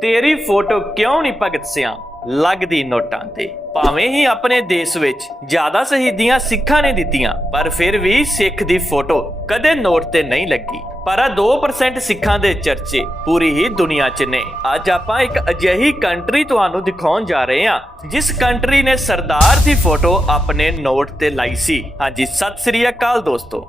ਤੇਰੀ ਫੋਟੋ ਕਿਉਂ ਨਹੀਂ ਭਗਤ ਸਿਆਂ? ਲੱਗਦੀ ਨੋਟਾਂ ਤੇ। ਭਾਵੇਂ ਹੀ ਆਪਣੇ ਦੇਸ਼ ਵਿੱਚ ਜ਼ਿਆਦਾ ਸ਼ਹੀਦੀਆਂ ਸਿੱਖਾਂ ਨੇ ਦਿੱਤੀਆਂ, ਪਰ ਫਿਰ ਵੀ ਸਿੱਖ ਦੀ ਫੋਟੋ ਕਦੇ ਨੋਟ ਤੇ ਨਹੀਂ ਲੱਗੀ। ਪਰ 2% ਸਿੱਖਾਂ ਦੇ ਚਰਚੇ ਪੂਰੀ ਹੀ ਦੁਨੀਆ 'ਚ ਨੇ। ਅੱਜ ਆਪਾਂ ਇੱਕ ਅਜਿਹੀ ਕੰਟਰੀ ਤੁਹਾਨੂੰ ਦਿਖਾਉਣ ਜਾ ਰਹੇ ਹਾਂ, ਜਿਸ ਕੰਟਰੀ ਨੇ ਸਰਦਾਰ ਦੀ ਫੋਟੋ ਆਪਣੇ ਨੋਟ ਤੇ ਲਾਈ ਸੀ। ਹਾਂਜੀ, ਸਤਿ ਸ੍ਰੀ ਅਕਾਲ ਦੋਸਤੋ।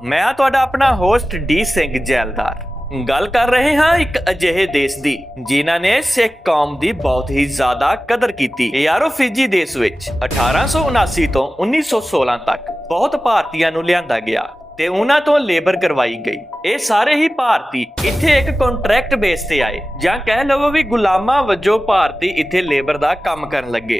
ਮੈਂ ਤੁਹਾਡਾ ਆਪਣਾ ਹੋਸਟ ਡੀ ਸਿੰਘ ਜੈਲਦਾਰ। ਗੱਲ ਕਰ ਰਹੇ ਹਾਂ ਇੱਕ ਅਜਿਹੇ ਦੇਸ਼ ਦੀ, ਜਿਨ੍ਹਾਂ ਨੇ ਸਿੱਖ ਕੌਮ ਦੀ ਬਹੁਤ ਹੀ ਜ਼ਿਆਦਾ ਕਦਰ ਕੀਤੀ। ਯਾਰੋ ਫਿਜੀ ਦੇਸ਼ ਵਿੱਚ 1879 ਤੋਂ 1916 ਤੱਕ ਬਹੁਤ ਭਾਰਤੀਆਂ ਨੂੰ ਲਿਆਂਦਾ ਗਿਆ ਤੇ ਉਹਨਾਂ ਤੋਂ ਲੇਬਰ ਕਰਵਾਈ ਗਈ। ਇਹ ਸਾਰੇ ਹੀ ਭਾਰਤੀ ਇੱਥੇ ਇੱਕ ਕੰਟਰੈਕਟ ਬੇਸ ਤੇ ਆਏ, ਜਾਂ ਕਹਿ ਲਵੋ ਵੀ ਗੁਲਾਮਾਂ ਵਜੋਂ ਭਾਰਤੀ ਇੱਥੇ ਲੇਬਰ ਦਾ ਕੰਮ ਕਰਨ ਲੱਗੇ।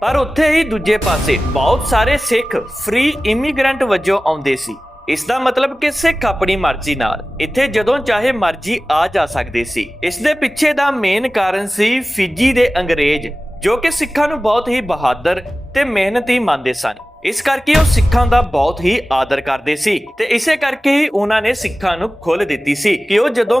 ਪਰ ਉੱਥੇ ਹੀ ਦੂਜੇ ਪਾਸੇ ਬਹੁਤ ਸਾਰੇ ਸਿੱਖ ਫ੍ਰੀ ਇਮੀਗ੍ਰੈਂਟ ਵਜੋਂ ਆਉਂਦੇ ਸੀ। ਇਸ ਦਾ ਮਤਲਬ ਕਿ ਸਿੱਖ ਆਪਣੀ ਮਰਜ਼ੀ ਨਾਲ, ਇੱਥੇ ਜਦੋਂ ਚਾਹੇ ਮਰਜ਼ੀ ਆ ਜਾ ਸਕਦੇ ਸੀ। ਇਸ ਦੇ ਪਿੱਛੇ ਦਾ ਮੇਨ ਕਾਰਨ ਸੀ ਫਿਜੀ ਦੇ ਅੰਗਰੇਜ਼, ਜੋ ਕਿ ਸਿੱਖਾਂ ਨੂੰ ਬਹੁਤ ਹੀ ਬਹਾਦਰ ਤੇ ਮਿਹਨਤੀ ਮੰਨਦੇ ਸਨ। ਇਸ ਕਰਕੇ ਉਹ ਸਿੱਖਾਂ ਦਾ ਬਹੁਤ ਹੀ ਆਦਰ ਕਰਦੇ ਸੀ ਤੇ ਇਸੇ ਕਰਕੇ ਹੀ ਉਹਨਾਂ ਨੇ ਸਿੱਖਾਂ ਨੂੰ ਖੁੱਲ੍ਹ ਦਿੱਤੀ ਸੀ ਕਿ ਉਹ ਜਦੋਂ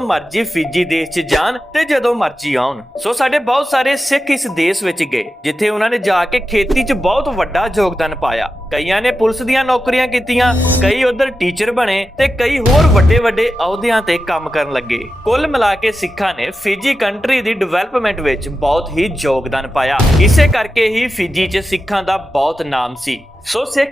ਮਰਜ਼ੀ ਫਿਜੀ ਦੇਸ਼ 'ਚ ਜਾਣ ਤੇ ਜਦੋਂ ਮਰਜ਼ੀ ਆਉਣ। ਸੋ ਸਾਡੇ ਬਹੁਤ ਸਾਰੇ ਸਿੱਖ ਇਸ ਦੇਸ਼ ਵਿੱਚ ਗਏ, ਜਿੱਥੇ ਉਹਨਾਂ ਨੇ ਜਾ ਕੇ ਖੇਤੀ 'ਚ ਬਹੁਤ ਵੱਡਾ ਯੋਗਦਾਨ ਪਾਇਆ। ਕਈਆਂ ਨੇ ਪੁਲਿਸ ਦੀਆਂ ਨੌਕਰੀਆਂ ਕੀਤੀਆਂ, ਕਈ ਉਧਰ ਟੀਚਰ ਬਣੇ ਤੇ ਕਈ ਹੋਰ ਵੱਡੇ ਵੱਡੇ ਅਹੁਦਿਆਂ ਤੇ ਕੰਮ ਕਰਨ ਲੱਗੇ। ਕੁੱਲ ਮਿਲਾ ਕੇ ਸਿੱਖਾਂ ਨੇ ਫਿਜੀ ਕੰਟਰੀ ਦੀ ਡਿਵੈਲਪਮੈਂਟ ਵਿੱਚ ਬਹੁਤ ਹੀ ਯੋਗਦਾਨ ਪਾਇਆ। ਇਸੇ ਕਰਕੇ ਹੀ ਫਿਜੀ 'ਚ ਸਿੱਖਾਂ ਦਾ ਬਹੁਤ ਨਾਮ ਸੀ। ਸੋ ਸਿੱਖ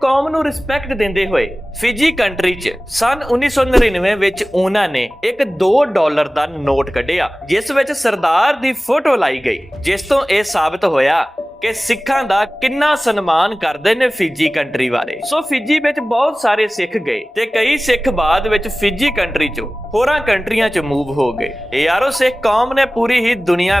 ਕੌਮ ਨੂੰ ਰਿਸਪੈਕਟ ਦਿੰਦੇ ਹੋਏ ਫਿਜੀ ਕੰਟਰੀ 'ਚ ਸਨ 1999 ਵਿੱਚ ਉਹਨਾਂ ਨੇ ਇੱਕ 2 ਡਾਲਰ ਦਾ ਨੋਟ ਕੱਢਿਆ, ਜਿਸ ਵਿੱਚ ਸਰਦਾਰ ਦੀ ਫੋਟੋ ਲਾਈ ਗਈ, ਜਿਸ ਤੋਂ ਇਹ ਸਾਬਤ ਹੋਇਆ ਕਿ ਸਿੱਖਾਂ ਦਾ ਕਿੰਨਾ ਸਨਮਾਨ ਕਰਦੇ ਨੇ ਫਿਜੀ ਕੰਟਰੀ ਬਾਰੇ ਸੋ ਫਿਜੀ ਵਿੱਚ ਬਹੁਤ ਸਾਰੇ ਸਿੱਖ ਗਏ ਤੇ ਕਈ ਸਿੱਖ ਬਾਅਦ ਵਿੱਚ ਫਿਜੀ ਕੰਟਰੀ ਚੋਂ ਹੋਰਾਂ ਕੰਟਰੀਆਂ ਚ ਮੂਵ ਹੋ ਗਏ। ਯਾਰੋ ਸਿੱਖ ਕੌਮ ਨੇ ਪੂਰੀ ਹੀ ਦੁਨੀਆ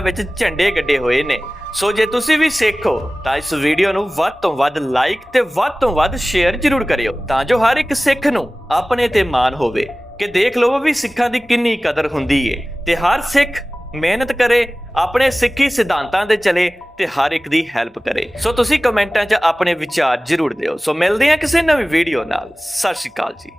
ਵਿੱਚ ਝੰਡੇ ਗੱਡੇ ਹੋਏ ਨੇ। ਸੋ ਜੇ ਤੁਸੀਂ ਵੀ ਸਿੱਖ ਹੋ, ਤਾਂ ਇਸ ਵੀਡੀਓ ਨੂੰ ਵੱਧ ਤੋਂ ਵੱਧ ਲਾਈਕ ਤੇ ਵੱਧ ਤੋਂ ਵੱਧ ਸ਼ੇਅਰ ਜ਼ਰੂਰ ਕਰਿਓ, ਤਾਂ ਜੋ ਹਰ ਇੱਕ ਸਿੱਖ ਨੂੰ ਆਪਣੇ ਤੇ ਮਾਣ ਹੋਵੇ। ਕਿ ਦੇਖ ਲਵੋ ਵੀ ਸਿੱਖਾਂ ਦੀ ਕਿੰਨੀ ਕਦਰ ਹੁੰਦੀ ਏ। ਤੇ ਹਰ ਸਿੱਖ ਮਿਹਨਤ ਕਰੇ, ਆਪਣੇ ਸਿੱਖੀ ਸਿਧਾਂਤਾਂ ਤੇ ਚਲੇ ਤੇ ਹਰ ਇੱਕ ਦੀ ਹੈਲਪ ਕਰੇ। ਸੋ ਤੁਸੀਂ ਕਮੈਂਟਾਂ 'ਚ ਆਪਣੇ ਵਿਚਾਰ ਜ਼ਰੂਰ ਦਿਓ। ਸੋ ਮਿਲਦੇ ਹਾਂ ਕਿਸੇ ਨਵੀਂ ਵੀਡੀਓ ਨਾਲ। ਸਤਿ ਸ਼੍ਰੀ ਅਕਾਲ ਜੀ।